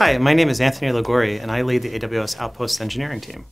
Hi, my name is Anthony Liguori, and I lead the AWS Outposts engineering team.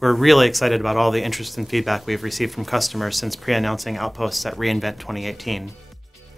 We're really excited about all the interest and feedback we've received from customers since pre-announcing Outposts at reInvent 2018.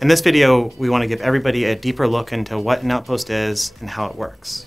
In this video, we want to give everybody a deeper look into what an Outpost is and how it works.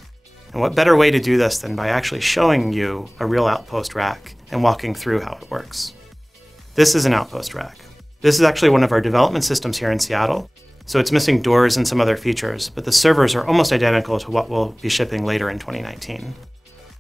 And what better way to do this than by actually showing you a real Outpost rack and walking through how it works. This is an Outpost rack. This is actually one of our development systems here in Seattle, so it's missing doors and some other features, but the servers are almost identical to what we'll be shipping later in 2019.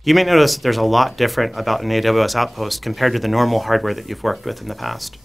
You may notice that there's a lot different about an AWS Outpost compared to the normal hardware that you've worked with in the past.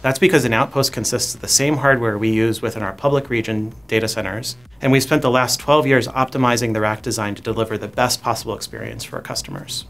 That's because an Outpost consists of the same hardware we use within our public region data centers, and we've spent the last 12 years optimizing the rack design to deliver the best possible experience for our customers.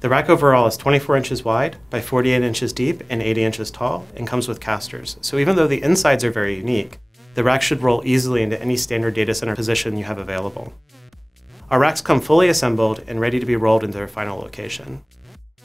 The rack overall is 24 inches wide by 48 inches deep and 80 inches tall and comes with casters. So even though the insides are very unique, the rack should roll easily into any standard data center position you have available. Our racks come fully assembled and ready to be rolled into their final location.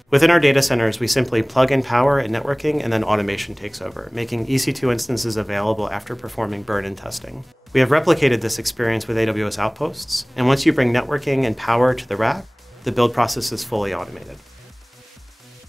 Within our data centers, we simply plug in power and networking, and then automation takes over, making EC2 instances available after performing burn-in testing. We have replicated this experience with AWS Outposts, and once you bring networking and power to the rack, the build process is fully automated.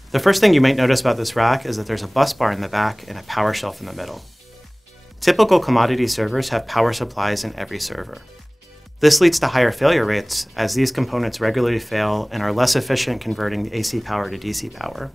The first thing you might notice about this rack is that there's a bus bar in the back and a power shelf in the middle. Typical commodity servers have power supplies in every server. This leads to higher failure rates as these components regularly fail and are less efficient converting AC power to DC power.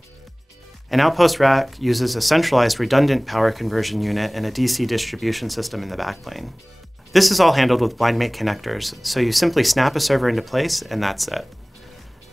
An Outpost rack uses a centralized redundant power conversion unit and a DC distribution system in the backplane. This is all handled with blind mate connectors, so you simply snap a server into place and that's it.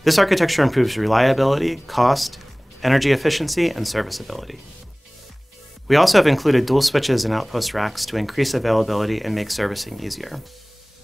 This architecture improves reliability, cost, energy efficiency, and serviceability. We also have included dual switches in Outpost racks to increase availability and make servicing easier.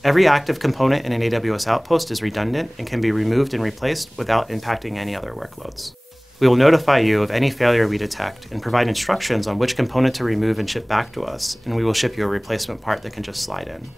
Every active component in an AWS Outpost is redundant and can be removed and replaced without impacting any other workloads. We will notify you of any failure we detect and provide instructions on which component to remove and ship back to us, and we will ship you a replacement part that can just slide in.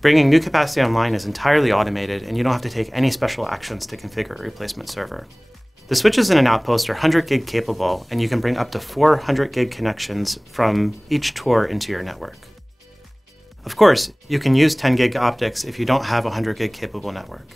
Bringing new capacity online is entirely automated, and you don't have to take any special actions to configure a replacement server. The switches in an outpost are 100 gig capable, and you can bring up to 400 gig connections from each TOR into your network. Of course, you can use 10 gig optics if you don't have a 100 gig capable network.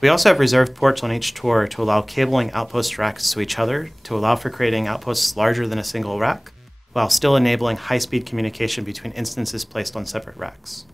We also have reserved ports on each TOR to allow cabling outpost racks to each other to allow for creating outposts larger than a single rack, while still enabling high-speed communication between instances placed on separate racks.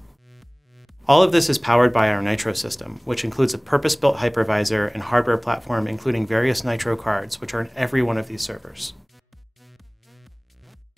All of this is powered by our Nitro system, which includes a purpose-built hypervisor and hardware platform including various Nitro cards, which are in every one of these servers.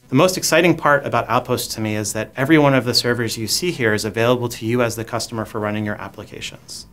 The most exciting part about Outpost to me is that every one of the servers you see here is available to you as the customer for running your applications.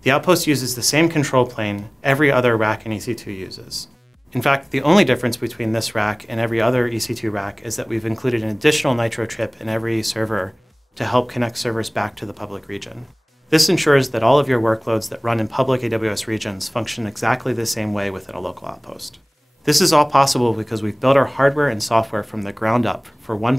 The Outpost uses the same control plane every other rack in EC2 uses. In fact, the only difference between this rack and every other EC2 rack is that we've included an additional Nitro chip in every server to help connect servers back to the public region. This ensures that all of your workloads that run in public AWS regions function exactly the same way within a local outpost. This is all possible because we've built our hardware and software from the ground up for one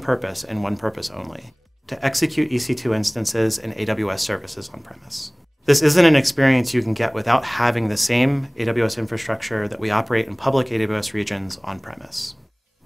purpose and one purpose only, to execute EC2 instances and AWS services on premise. This isn't an experience you can get without having the same AWS infrastructure that we operate in public AWS regions on premise.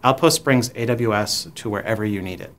Outpost brings AWS to wherever you need it.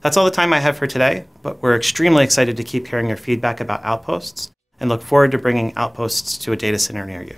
That's all the time I have for today, but we're extremely excited to keep hearing your feedback about Outposts and look forward to bringing Outposts to a data center near you.